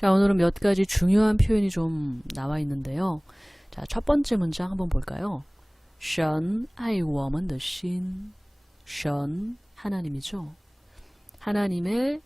자, 오늘은 몇 가지 중요한 표현이 좀 나와 있는데요. 자, 첫 번째 문장 한번 볼까요? 神爱我们的心. 神 하나님이죠. 하나님의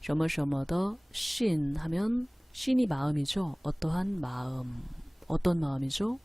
什么什么的 신 하면 신이 마음이죠. 어떠한 마음. 어떤 마음이죠?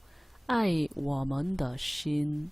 爱我们的心.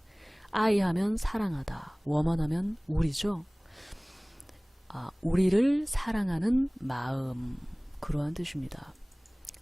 아이 하면 사랑하다. 我们 하면 우리죠. 아, 우리를 사랑하는 마음. 그러한 뜻입니다.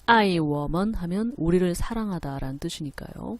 I woman 하면 우리를 사랑하다 라는 뜻이니까요.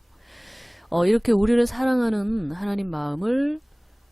어, 이렇게 우리를 사랑하는 하나님 마음을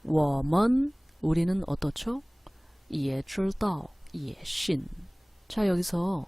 woman 우리는 어떻죠? 이에 출도 이에 신. 자 여기서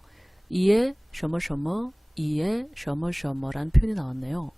이에 셔머셔머 이에 셔머셔머란 표현이 나왔네요.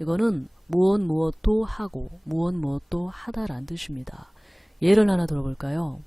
이거는 무엇 무엇도 하고 무엇 무엇도 하다란 뜻입니다. 예를 하나 들어볼까요?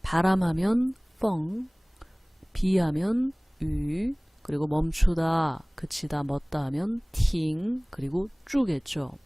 바람하면 펑, 비하면 유, 그리고 멈추다, 그치다, 멎다 하면 停, 그리고 쭈겠죠.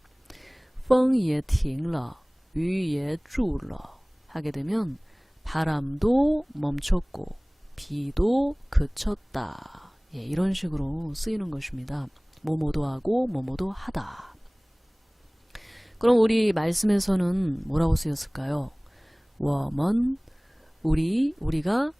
风也停了,雨也住了 하게 되면 바람도 멈췄고 비도 그쳤다. 예, 이런 식으로 쓰이는 것입니다. 뭐뭐도 하고 뭐뭐도 하다. 그럼 우리 말씀에서는 뭐라고 쓰였을까요? 我们 우리 우리가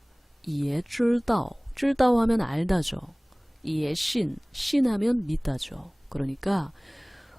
이에 쯔다오 쯔다오 하면 알다죠. 이에 신 신하면 믿다죠. 그러니까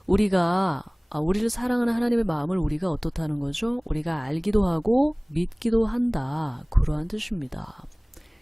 우리가 아, 우리를 사랑하는 하나님의 마음을 우리가 어떻다는 거죠? 우리가 알기도 하고 믿기도 한다. 그러한 뜻입니다.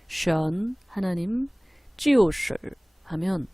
션 하나님 지오 슬 하면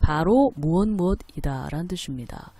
바로 무엇 무엇이다 라는 뜻입니다.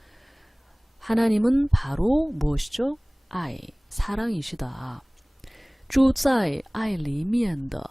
하나님은 바로 무엇이죠? 아이 사랑이시다. 住在爱里面的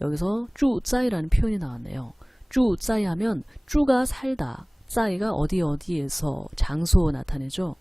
여기서 住在라는 표현이 나왔네요. 住在 하면 住가 살다, 在가 어디 어디에서 장소 나타내죠.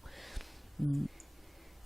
음,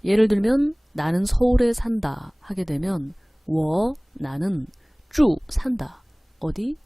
예를 들면 나는 서울에 산다 하게 되면 我 나는 住 산다. 어디?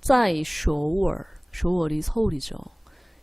在首尔 首尔이 서울이죠.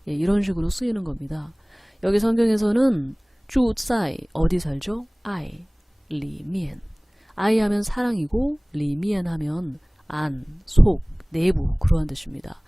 예, 이런 식으로 쓰이는 겁니다. 여기 성경에서는 住在 어디 살죠? 爱 里面 아이 하면 사랑이고 리미안 하면 안, 속, 내부 그러한 뜻입니다.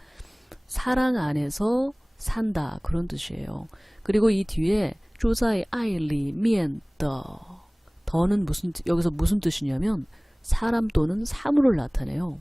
사랑 안에서 산다 그런 뜻이에요. 그리고 이 뒤에 조사의 아이 리미안 더 더는 무슨 여기서 무슨 뜻이냐면 사람 또는 사물을 나타내요.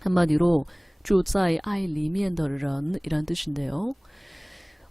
한마디로 조사의 아이 리미안 더런 이란 뜻인데요.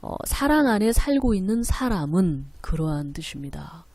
어, 사랑 안에 살고 있는 사람은 그러한 뜻입니다.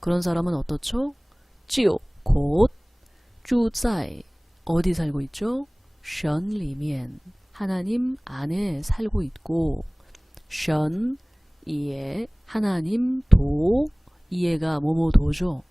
그런 사람은 어떻죠? 就, 곧, 住在, 어디 살고 있죠? 神里面, 하나님 안에 살고 있고, 神, 이에, 하나님, 도, 이해가 뭐뭐도죠.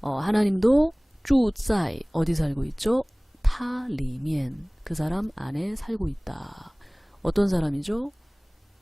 어, 하나님도 住在, 어디 살고 있죠? 他里面, 그 사람 안에 살고 있다. 어떤 사람이죠?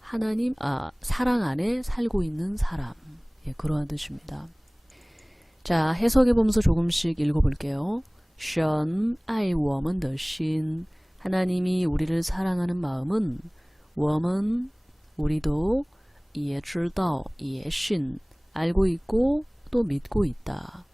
하나님, 아, 사랑 안에 살고 있는 사람. 예, 그러한 뜻입니다. 자, 해석해 보면서 조금씩 읽어볼게요. 神爱我们的心 하나님이 우리를 사랑하는 마음은 我们 우리도 也知道也信 알고 있고 또 믿고 있다.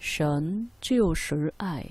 神就是爱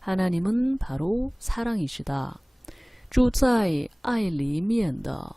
하나님은 바로 사랑이시다. 住在爱里面的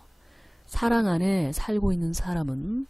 사랑 안에 살고 있는 사람은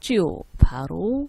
就 바로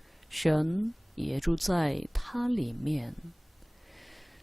神也住在他里面。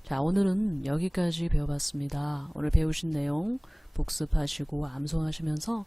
자, 오늘은 여기까지 배워봤습니다. 오늘 배우신 내용 복습하시고 암송하시면서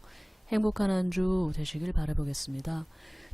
행복한 한 주 되시길 바라보겠습니다.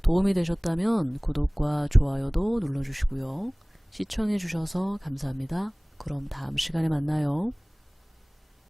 도움이 되셨다면 구독과 좋아요도 눌러주시고요. 시청해주셔서 감사합니다. 그럼 다음 시간에 만나요.